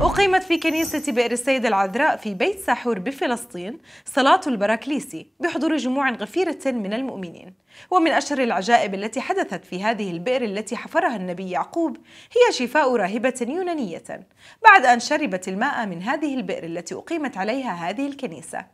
أقيمت في كنيسة بئر السيدة العذراء في بيت ساحور بفلسطين صلاة البراكليسي بحضور جموع غفيرة من المؤمنين. ومن أشهر العجائب التي حدثت في هذه البئر التي حفرها النبي يعقوب هي شفاء راهبة يونانية بعد أن شربت الماء من هذه البئر التي أقيمت عليها هذه الكنيسة.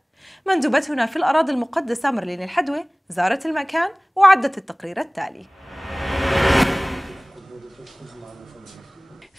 مندوبتنا في الأراضي المقدسة مرلين الحدوة زارت المكان وعدت التقرير التالي.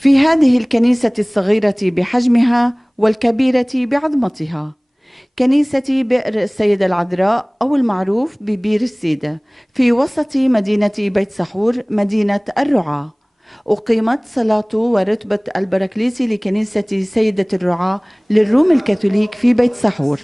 في هذه الكنيسة الصغيرة بحجمها والكبيرة بعظمتها. كنيسة بئر السيدة العذراء أو المعروف ببير السيدة في وسط مدينة بيت سحور مدينة الرعاة. أقيمت صلاة ورتبة البراكليسي لكنيسة سيدة الرعاة للروم الكاثوليك في بيت سحور.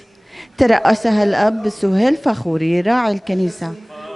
ترأسها الأب سهيل فخوري راعي الكنيسة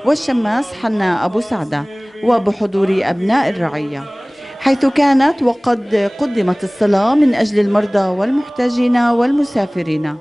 والشماس حنا أبو سعدة وبحضور أبناء الرعية. حيث كانت وقد قدمت الصلاة من أجل المرضى والمحتاجين والمسافرين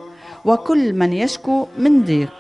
وكل من يشكو من ضيق.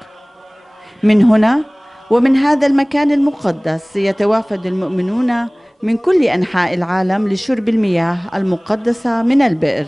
من هنا ومن هذا المكان المقدس يتوافد المؤمنون من كل أنحاء العالم لشرب المياه المقدسة من البئر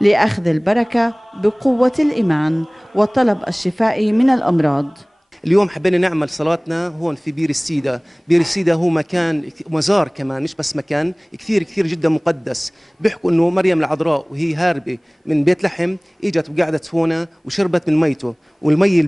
لأخذ البركة بقوة الإيمان وطلب الشفاء من الأمراض. اليوم حبينا نعمل صلاتنا هون في بير السيدة. بير السيدة هو مكان مزار كمان مش بس مكان كثير كثير جدا مقدس. بيحكوا إنه مريم العذراء وهي هاربة من بيت لحم إجت وقعدت هنا وشربت من ميته. والمي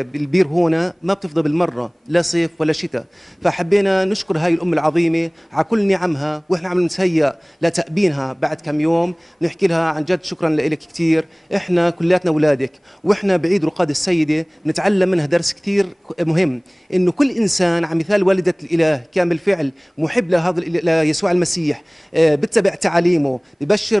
بالبير هنا ما بتفضى بالمرة لا صيف ولا شتاء. فحبينا نشكر هاي الأم العظيمة على كل نعمها وإحنا عم نتهيأ لتأبينها بعد كم يوم. نحكي لها عن جد شكرا لك كثير إحنا كلياتنا أولادك وإحنا بعيد رقاد السيدة. نتعلم منها درس كثير مهم. إنه كل إنسان على مثال والدة الإله كان بالفعل محب لهذا ليسوع المسيح آه، بتبع تعاليمه ببشر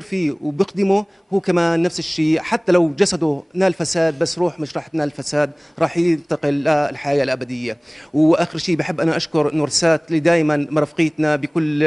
فيه وبخدمه هو كمان نفس الشيء. حتى لو جسده نال فساد بس روح مش راح تنال فساد راح ينتقل للحياه الأبدية. وآخر شيء بحب أنا أشكر نورسات اللي دائما مرافقيتنا بكل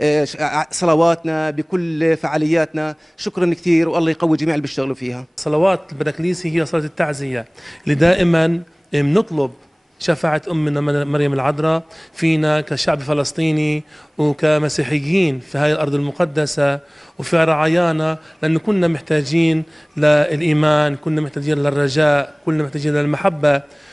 آه، صلواتنا بكل فعالياتنا. شكرا كثير والله يقوي جميع اللي بيشتغلوا فيها. صلوات البراكليسي هي صلاة التعزية اللي دائما بنطلب شفاعة أمنا مريم العذراء فينا كشعب فلسطيني وكمسيحيين في هذه الأرض المقدسة وفي رعايانا لأنه كنا محتاجين للإيمان كنا محتاجين للرجاء كنا محتاجين للمحبة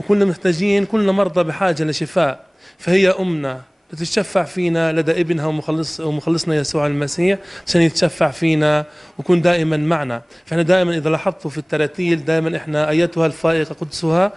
وكنا محتاجين كلنا مرضى بحاجة لشفاء. فهي أمنا. تتشفع فينا لدى ابنها ومخلص ومخلصنا يسوع المسيح عشان يتشفع فينا ويكون دائما معنا. فإحنا دائما إذا لاحظتوا في التراتيل دائما إحنا أيتها الفائقة قدسها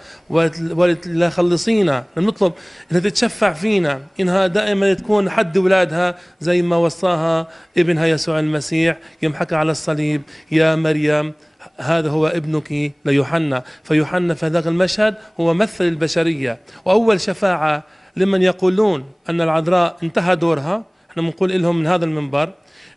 لا خلصينا. نطلب إنها تتشفع فينا إنها دائما تكون حد اولادها زي ما وصاها ابنها يسوع المسيح. يوم حكى على الصليب يا مريم هذا هو ابنك ليوحنا. فيوحنا في هذا المشهد هو مثل البشرية. وأول شفاعة لمن يقولون أن العذراء انتهى دورها. إحنا بنقول لهم من هذا المنبر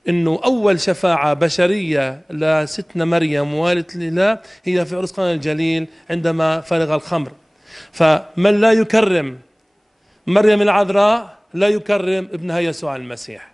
إنه أول شفاعة بشرية لستنا مريم والده الاله هي في عرس قنا الجليل عندما فرغ الخمر. فمن لا يكرم مريم العذراء لا يكرم ابنها يسوع المسيح.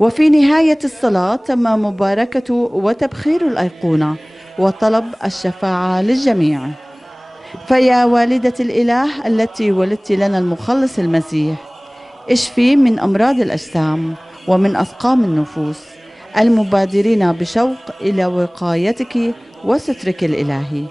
وفي نهاية الصلاة تم مباركة وتبخير الأيقونة وطلب الشفاعة للجميع. فيا والدة الإله التي ولدت لنا المخلص المسيح. اشفي من أمراض الأجسام ومن أسقام النفوس المبادرين بشوق إلى وقايتك وسترك الإلهي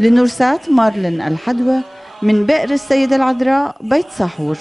لنرسات مارلين الحدوة من بئر السيدة العذراء بيت سحور